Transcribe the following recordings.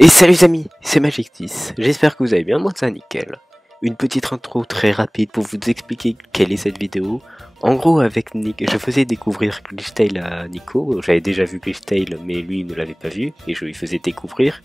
Et salut les amis, c'est Magic10, j'espère que vous allez bien, moi ça nickel. Une petite intro très rapide pour vous expliquer quelle est cette vidéo. En gros avec Nick, je faisais découvrir Glitchtail à Nico, j'avais déjà vu Glitchtail mais lui ne l'avait pas vu et je lui faisais découvrir.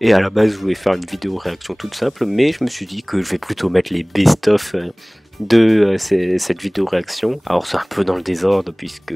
Et à la base je voulais faire une vidéo réaction toute simple mais je me suis dit que je vais plutôt mettre les best-of euh, de euh, cette vidéo réaction. Alors c'est un peu dans le désordre puisque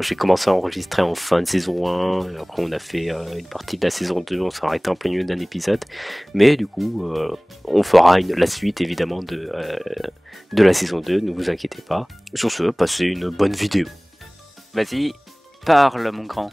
j'ai commencé à enregistrer en fin de saison 1, après on a fait euh, une partie de la saison 2, on s'est arrêté en plein milieu d'un épisode, mais du coup euh, on fera la suite évidemment de, de la saison 2, ne vous inquiétez pas. Sur ce, passez une bonne vidéo. Vas-y, parle mon grand.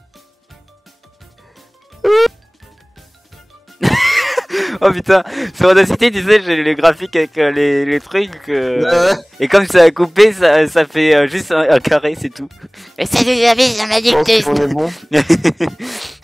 Oh putain, sur Audacity, tu sais, j'ai les graphiques avec euh, les, les, trucs. Euh, et comme ça a coupé, ça, ça fait euh, juste un, carré, c'est tout. Mais salut David, ça m'a dit que On est bon.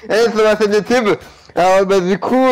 Eh, ça m'a fait des tubes. Alors, bah, du coup,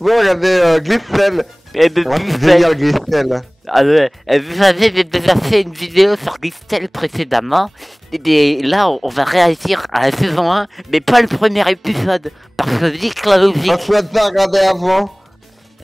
bon, il y avait Glyphel. Et de Glyphel. Ah ouais, vous avez déjà fait une vidéo sur Glyphel précédemment. Et là, on va réagir à la saison 1, mais pas le premier épisode. Parce que Vic la logique. Parce que pas regarder avant.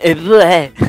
Et ouais.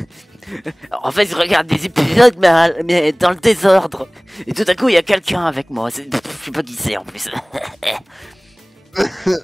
En fait, je regarde des épisodes, mais, mais dans le désordre. Et tout à coup, il y a quelqu'un avec moi. Je sais pas qui c'est en plus.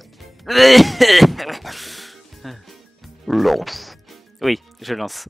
lance. Oui, je lance.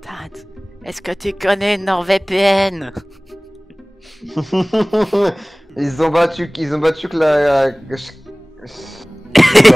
Tad, est-ce que tu connais NordVPN? Ils ont battu, ils ont battu que la...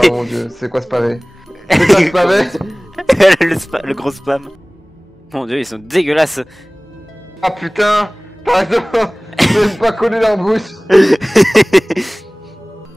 oh mon dieu, c'est quoi ce pavé C'est quoi ce pavé le, le gros spam. Mon dieu, ils sont dégueulasses. Ah putain Pardon J'ai pas connu leur bouche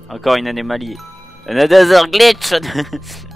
Encore une anomalie. Another glitch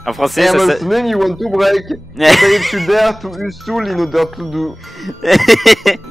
En français, hey, ça... ça... you want to break to dare to useful in order to do.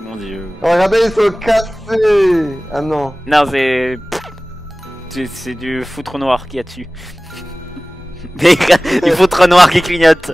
Mon dieu. Oh, regardez, ils sont cassés Ah non. Non, c'est... C'est du foutre noir qui a dessus. Du foutre noir qui clignote.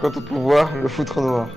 Quant au pouvoir, le foutre noir.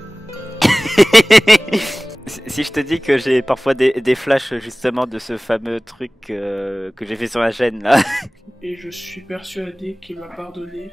si je te dis que j'ai parfois des, des, flashs justement de ce fameux truc euh, que j'ai fait sur la chaîne là. Et je suis persuadé qu'il m'a pardonné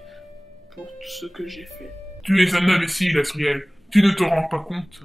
pour tout ce que j'ai fait. Tu es un imbécile, Asriel. Tu ne te rends pas compte.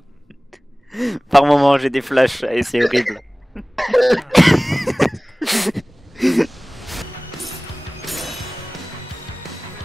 Par moment, j'ai des flashs et c'est horrible.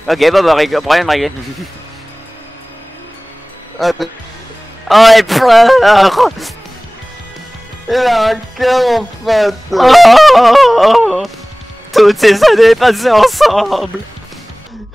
ok, bah bah, problème réglé. Oh, elle pleure Il a un cœur en fait oh, oh, oh, Toutes ces années passées ensemble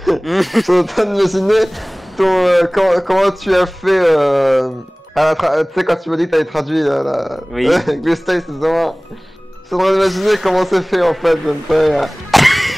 Je suis en train d'imaginer ton, euh, comment, comment, tu as fait... Euh, tu sais quand tu m'as dit que t'avais traduit la... la... Oui. Glistage saison 1. Je suis en train d'imaginer comment c'est fait en fait, même pas...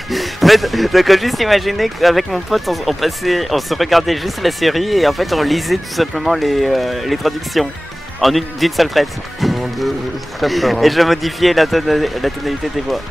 En fait, donc juste imaginer qu'avec mon pote, on, passait, on se regardait juste la série et en fait on lisait tout simplement les, euh, les traductions en une d'une seule traite. Mon dieu, très peur, hein. Et je modifiais la, la tonalité des voix.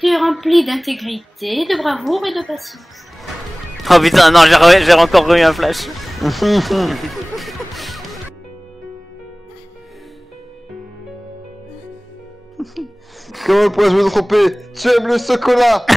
Tu es rempli d'intégrité, de bravoure et de patience. Oh putain, non, j'ai encore eu un flash. Comment pourrais-je me tromper? Tu aimes le chocolat?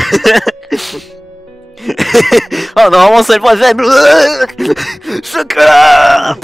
Oh normalement c'est le point faible. Chocolat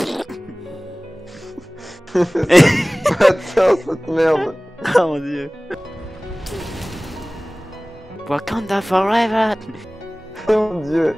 Attends cette merde. Oh mon dieu. Wakanda forever. Oh mon dieu.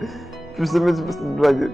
Je sais même pas cette blague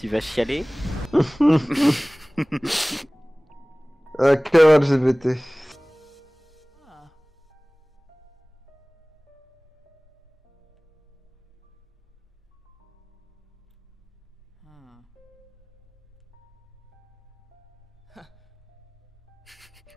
Tu vas chialer. Euh, quel LGBT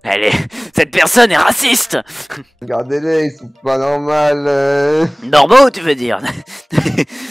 Allez, cette personne est raciste. Regardez-les, ils sont pas normaux euh... Normaux, tu veux dire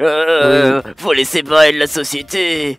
Euh, faut les séparer de la société.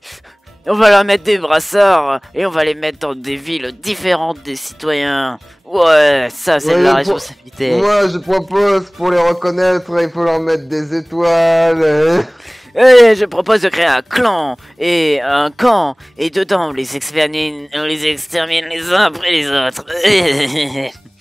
On va leur mettre des brassards et on va les mettre dans des villes différentes des citoyens. Ouais, ça c'est de la responsabilité. Moi je propose pour les reconnaître, il faut leur mettre des étoiles. Eh, je propose de créer un clan et un camp, et dedans on les extermine, on les extermine les uns après les autres.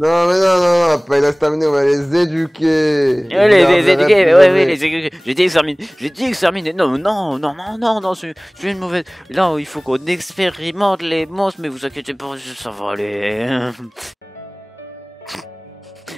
Non, mais non, non, non, pas les exterminer, on va les éduquer. Ouais, les, éduquer, arrêtent ouais, ouais, les éduquer. J'ai dit exterminer, j'ai dit exterminer. Non, non, non, non, non, non, c'est une mauvaise. Là, il faut qu'on expérimente les monstres, mais vous inquiétez pas, ça va aller.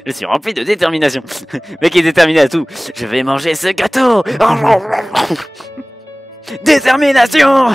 Je suis rempli de détermination. Le mec est déterminé à tout. Je vais manger ce gâteau. Détermination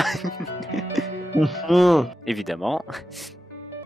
Évidemment.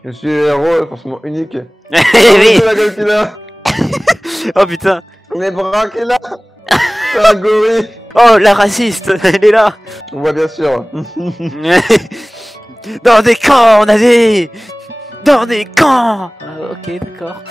Je suis le héros, forcément unique. oui. C'est la gueule qu'il a Oh putain. Les bras qu'il a C'est un gorille Oh, la raciste, elle est là. On voit bien sûr. Dans des camps, on avait Dans des camps Ah, Ok, d'accord.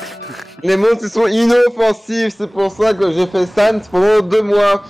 Les monstres ils sont inoffensifs, c'est pour ça que j'ai fait Sans pendant deux mois.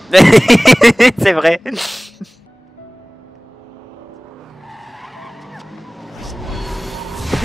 C'est vrai.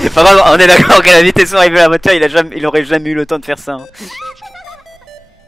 Enfin, vraiment, on est d'accord qu'à la vitesse où arrive la voiture, il, a jamais, il aurait jamais eu le temps de faire ça. hein.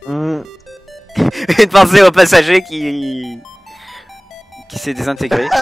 Hum, Et de penser au passager qui. qui s'est désintégré.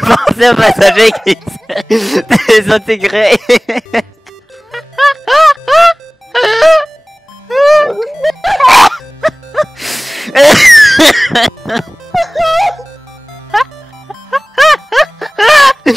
Pensez au passager qui s'est désintégré.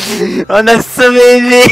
On a sauvé.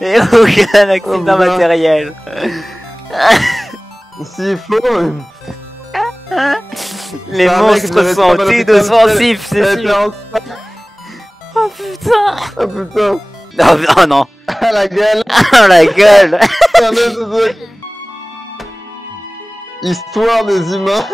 Et aucun accident Oh, matériel. S'il faut. euh, Les un mec monstres devait sont inoffensifs, c'est sûr. Oh putain. Oh putain. Oh, oh non. Ah la gueule. Oh la gueule. Ah, c'est. Histoire des humains.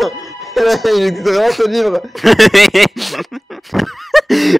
Il existe vraiment ce livre.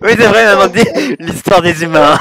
oui, c'est vrai, maman dit l'histoire des humains.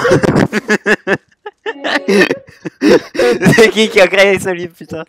c'est qui qui a créé ce livre, putain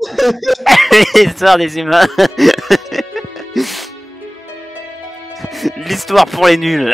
L'histoire des humains. L'histoire pour les nuls.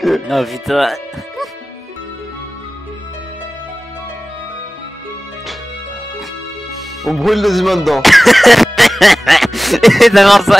Que- Oh putain. On brûle les humains dedans. Évidemment ça.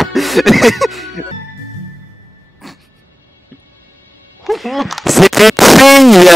C'est une fille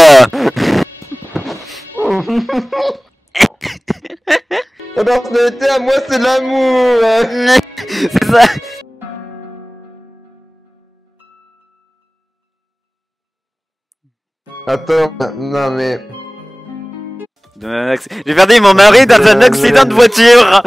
La personnalité à moi c'est l'amour. C'est ça Attends, non mais. J'ai perdu mon mari dans un accident de voiture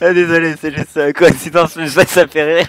ah, Désolé, c'est juste une coïncidence, mais ça, ça fait rire.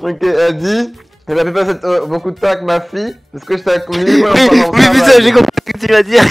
ok, elle dit. Elle a fait passer euh, beaucoup de temps avec ma fille. Parce que j'étais accompagné. Oui, oui, putain, j'ai compris ce que tu vas dire.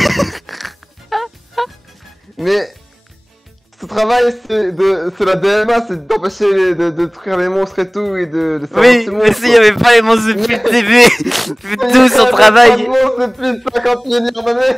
Mais. Ce travail, c'est de, c'est la DMA, c'est d'empêcher les- de, de détruire les monstres et tout, et de, de savoir Oui, mais s'il y avait pas les monstres depuis le début, depuis Il y tout son avait travail. pas de monstres depuis 50 milliards d'années.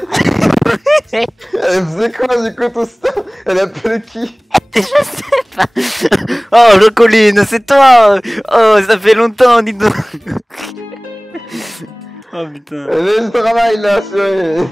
Elle faisait quoi du coup tout ça? Elle appelait qui? Je sais pas. Oh, Jocoline, c'est toi. Oh, ça fait longtemps, dis donc. Oh putain. Elle est le travail là, chérie.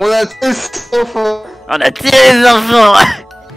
On a tué cet enfant. On a tué les enfants.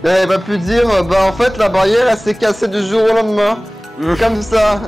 Elle avait pas pu dire, bah en fait la barrière elle s'est cassée du jour au lendemain. Mm. Comme ça.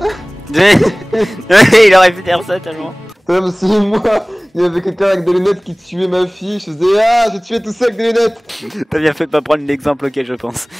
Il aurait pu dire ça tellement. Comme si moi, il y avait quelqu'un avec des lunettes qui tuait ma fille, je faisais ah j'ai tué tout ça avec des lunettes. T'as bien fait de pas prendre l'exemple auquel je pense.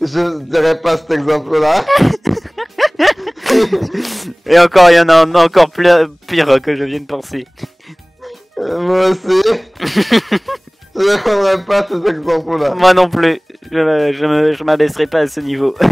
Je dirais pas cet exemple là. Et encore, il y en a un encore pire que je viens de penser. Euh, moi aussi. je ne prendrais pas cet exemple là. Moi non plus. Je, je, je m'abaisserai pas à ce niveau. tu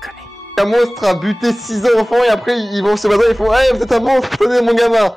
connais. Un monstre a buté 6 enfants et après ils vont chez voisin ils font Hey vous êtes un monstre, tenez mon gamin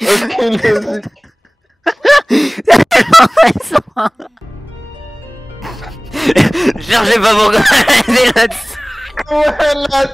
Aucune logique. Cherchez pas là-dessus. Voilà,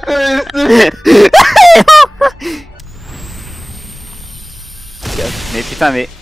efficace. Mais putain, mais...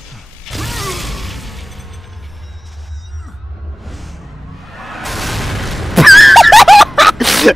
Eh,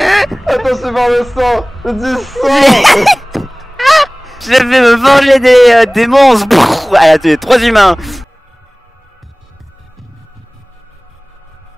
Attends, Je vais me venger des, euh, monstres Elle a tué trois humains.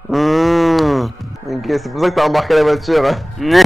Hmm. Ok, c'est pour ça que t'as embarqué la voiture. Hein. Hein.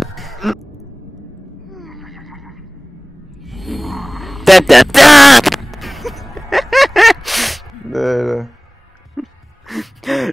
Euh,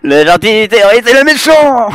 Le gentil terroriste et le méchant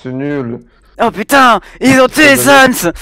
C'est nul. Oh putain Ils ont tué Sans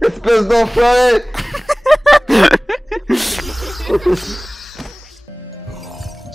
Espèce d'enfoiré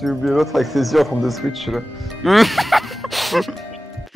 J'ai oublié l'autre avec ses yeux en forme de Switch là.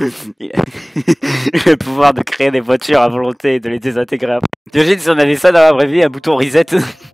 Le pouvoir de créer des voitures à volonté et de les désintégrer. Après. T'imagines si on avait ça dans la vraie vie, un bouton reset.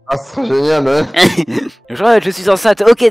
Ah, ce serait génial, hein Je, je suis enceinte, ok.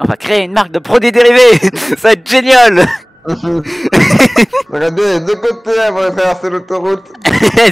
On va créer une marque de produits dérivés. Ça va être génial. Regardez, de côté avant de traverser l'autoroute.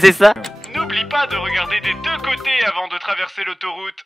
C'est ça N'oublie pas de regarder des deux côtés avant de traverser l'autoroute.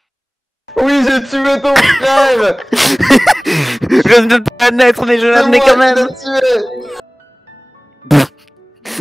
Oui, j'ai tué ton frère Je ne peux pas admettre, mais je C'est l'admets moi quand qui même l'ai tué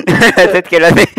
La tête qu'elle avait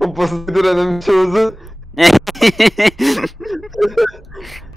On pense de la même chose.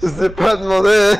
Je sais pas demander.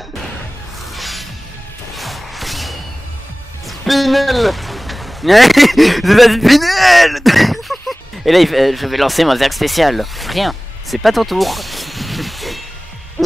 Spinel. C'est pas Spinel. Et là, il fait, euh, je vais lancer mon attaque spécial. Rien, c'est pas ton tour.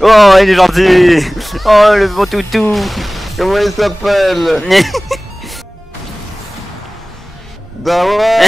oh, il est gentil. Oh, le bon toutou. Comment il s'appelle Dawa.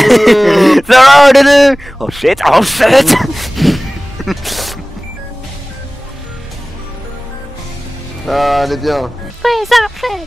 Oh shit, oh shit. Ah, elle est bien. Oui, ça fait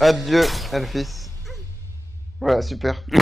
Adieu, Elfis. Voilà, super.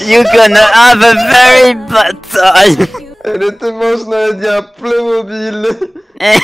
You gonna have a very bad time Elle était moche, on aurait dit un Playmobil.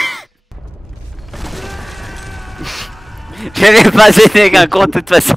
Je vais pas aider qu'un con de toute façon.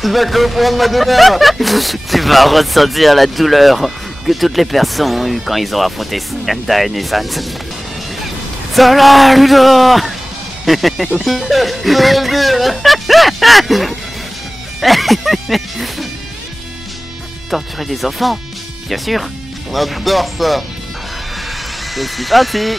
Tu vas comprendre ma douleur. Tu vas ressentir la douleur que toutes les personnes ont eu quand ils ont affronté Splenda et Sans. Salah, Ludo. Torturer des enfants Bien sûr On adore ça. Suis parti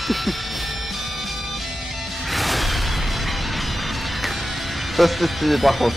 Ça c'est stylé par contre.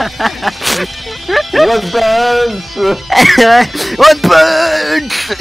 One punch One punch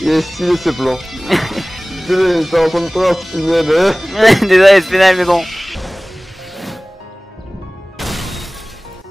Il est stylé ce plan. Désolé, t'es en train de toi spinel. hein. Désolé, Spinel, mais bon.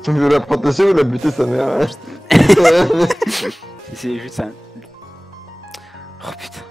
Tu veux la protéger ou la buter sa mère hein C'est juste un... Oh putain.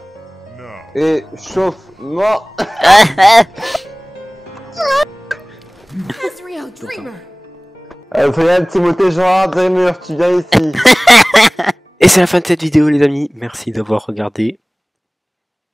Et chauffement Dreamer. Timothée Dreamer, tu viens ici. Et c'est la fin de cette vidéo les amis, merci d'avoir regardé.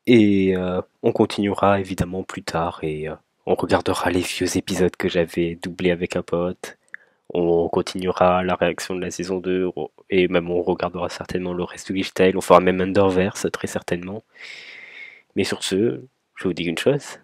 Et euh, on continuera évidemment plus tard et euh, on regardera les vieux épisodes que j'avais doublés avec un pote. On continuera la réaction de la saison 2 on- et même on regardera certainement le reste du Style. On fera même Underverse très certainement. Mais sur ce, je vous dis une chose,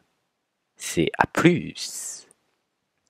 c'est à plus.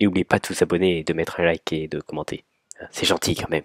Et n'oubliez pas de vous abonner de mettre un like et de commenter. C'est gentil quand même.